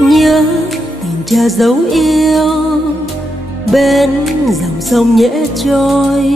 nhớ tìm cha dấu yêu. Bên dòng sông nhẹ trôi,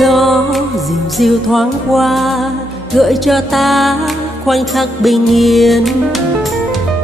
gió dịu dịu thoáng qua, gợi cho ta khoảnh khắc bình yên.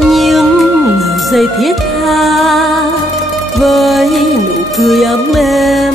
Những lời dây thiết tha với nụ cười ấm êm,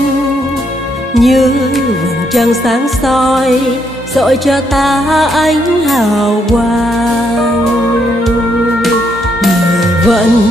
như vầng trăng sáng soi dọi cho ta ánh hào quang vẫn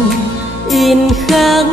in khắc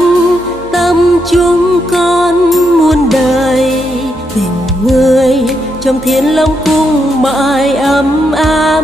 tâm chúng con muôn đời. Tình người trong thiên long cung mãi ấm áp.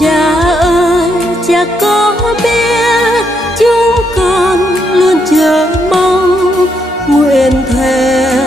Cha ơi, cha có biết chúng con luôn chờ mong. Nguyện thề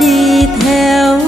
đi theo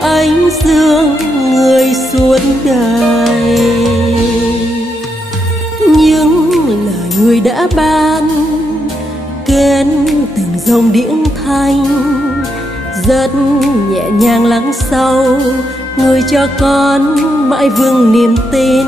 ánh dương người suốt đời. Người đã ban kén từng dòng điển thanh, rất nhẹ nhàng lắng sâu người cho con mãi vương niềm tin.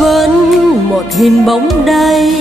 Vẫn một hình bóng đây,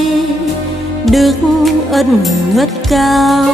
đức ân người ngất cao,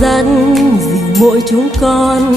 dặn dìu mỗi chúng con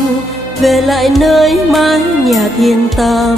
về lại nơi mái nhà thiên tâm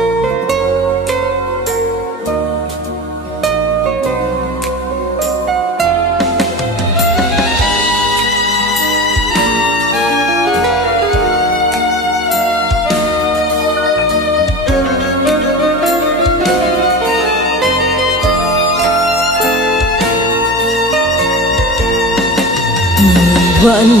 phận,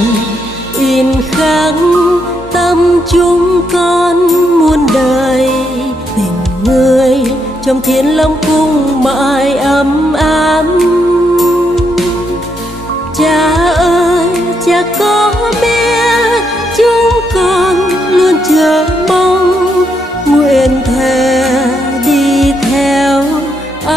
in khắc tâm chúng con muôn đời. Tình người trong thiên long cung mãi ấm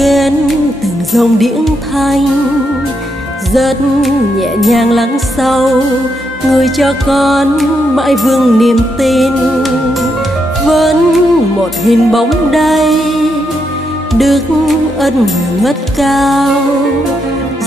kết từng dòng điển thanh, rất nhẹ nhàng lắng sâu người cho con mãi vương niềm tin. Vẫn một hình bóng đây, đức ân người ngất cao,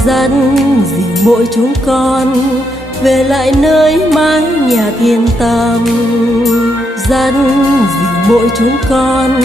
dặn dìu mỗi chúng con về lại nơi mái nhà thiên tâm dặn dìu mỗi chúng con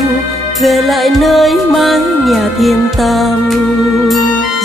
về lại nơi mái nhà thiên tâm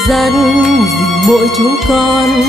dặn dìu mỗi chúng con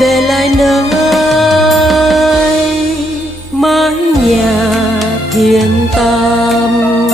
về lại nơi mái nhà thiên tâm